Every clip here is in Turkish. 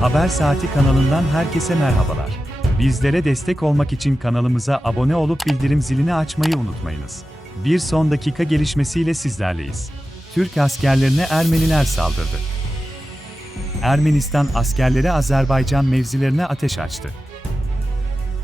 Haber Saati kanalından herkese merhabalar. Bizlere destek olmak için kanalımıza abone olup bildirim zilini açmayı unutmayınız. Bir son dakika gelişmesiyle sizlerleyiz. Türk askerlerine Ermeniler saldırdı. Ermenistan askerleri Azerbaycan mevzilerine ateş açtı.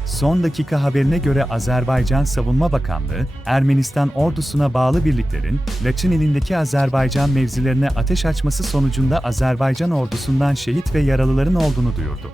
Son dakika haberine göre Azerbaycan Savunma Bakanlığı, Ermenistan ordusuna bağlı birliklerin, Laçın ilindeki Azerbaycan mevzilerine ateş açması sonucunda Azerbaycan ordusundan şehit ve yaralıların olduğunu duyurdu.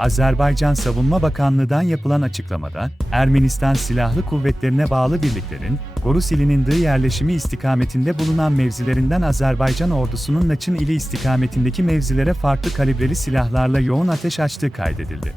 Azerbaycan Savunma Bakanlığı'dan yapılan açıklamada, Ermenistan Silahlı Kuvvetlerine bağlı birliklerin, Gorus ilinin Dı yerleşimi istikametinde bulunan mevzilerinden Azerbaycan ordusunun Laçın ili istikametindeki mevzilere farklı kalibreli silahlarla yoğun ateş açtığı kaydedildi.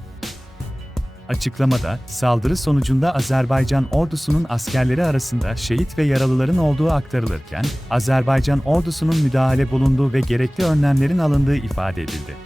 Açıklamada, saldırı sonucunda Azerbaycan ordusunun askerleri arasında şehit ve yaralıların olduğu aktarılırken, Azerbaycan ordusunun müdahale bulunduğu ve gerekli önlemlerin alındığı ifade edildi.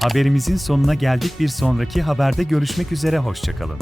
Haberimizin sonuna geldik bir sonraki haberde görüşmek üzere hoşçakalın.